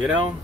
You know,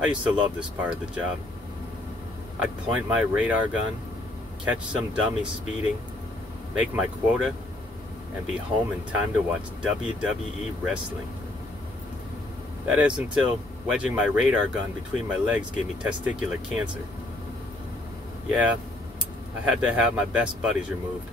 I used to love this part of the job. I'd point my radar gun, catch some dummy speeding, make my quota, and be home in time to watch WWE wrestling. That is until wedging my radar gun between my legs gave me testicular cancer. Yeah, I had to have my best buddies removed.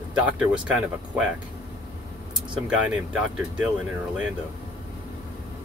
The doctor was kind of a quack. Some guy named Dr. Dillon in Orlando.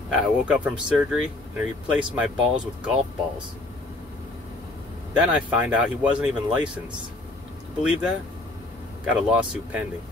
I woke up from surgery and replaced my balls with golf balls. Then I find out he wasn't even licensed. Believe that? Got a lawsuit pending.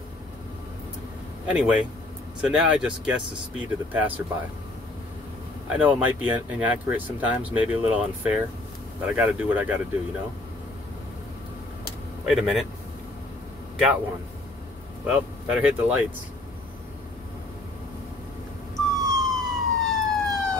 Anyway, so now I just guess the speed of the passerby. I know it might be inaccurate sometimes, maybe a little unfair, but I gotta do what I gotta do, you know? Wait a minute. Got one. Well, better hit the lights.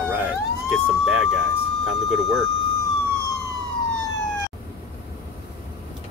Alright, let's get some bad guys. Time to go to work.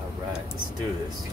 Alright, let's do this.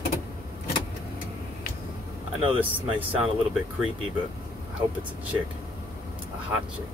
I know this might sound a little bit creepy, but I hope it's a chick. A hot chick.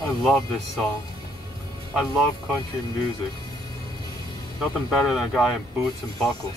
I love this song. I love country music. Nothing better than a guy in boots and buckles.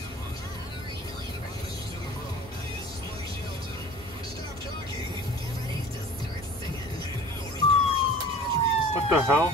What the hell?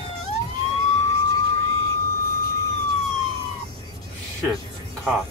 Shit, cop.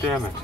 Damn it.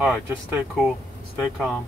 Alright, just stay cool. Stay calm.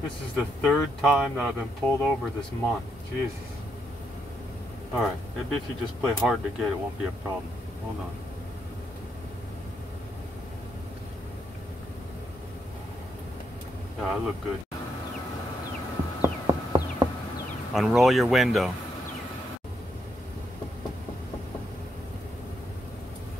This is the third time that I've been pulled over this month. Jesus. Alright, maybe if you just play hard to get, it won't be a problem. Hold on. Yeah, I look good. Unroll your window.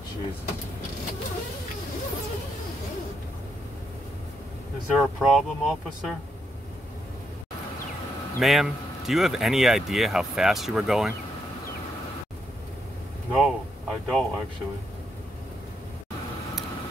Jesus. Is there a problem, officer? Ma'am, do you have any idea how fast you were going? No, I don't actually.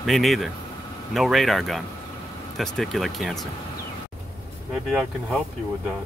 Me neither. No radar gun. Testicular cancer. Maybe I can help you with that.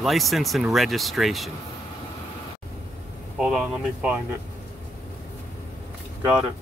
License and registration. Hold on, let me find it. Got it.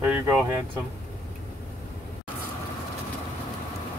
There you go, handsome.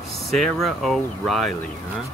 Sarah O'Reilly, huh?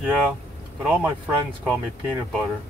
Yeah, but all my friends call me peanut butter.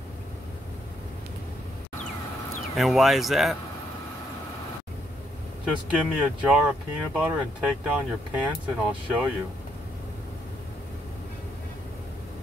And why is that? Just give me a jar of peanut butter and take down your pants and I'll show you.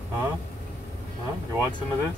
Huh? Huh? You want some of this?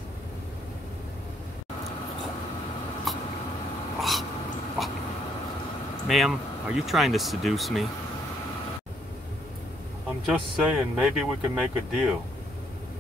Ma'am, are you trying to seduce me? I'm just saying maybe we can make a deal.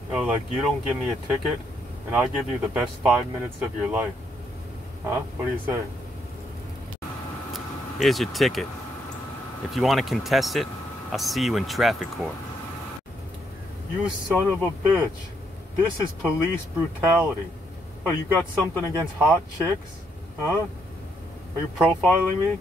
You know, like you don't give me a ticket and I'll give you the best five minutes of your life. Huh? What do you say? Here's your ticket. If you want to contest it, I'll see you in traffic court. You son of a bitch. This is police brutality. Oh, you got something against hot chicks? Huh? Are you profiling me?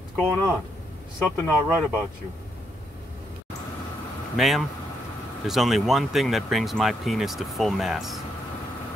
What's going on? Something not right about you. Ma'am, there's only one thing that brings my penis to full mass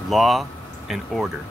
law and order.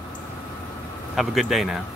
Have a good day now.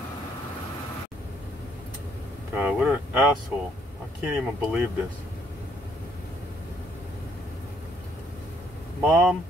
God, what an asshole. I can't even believe this. Mom,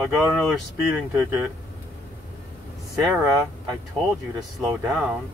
I got another speeding ticket. Sarah, I told you to slow down.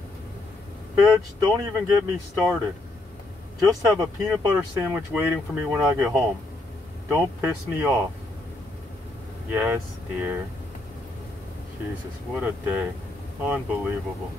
Bitch, don't even get me started. Just have a peanut butter sandwich waiting for me when I get home. Don't piss me off. Yes, dear. Jesus, what a day. Unbelievable.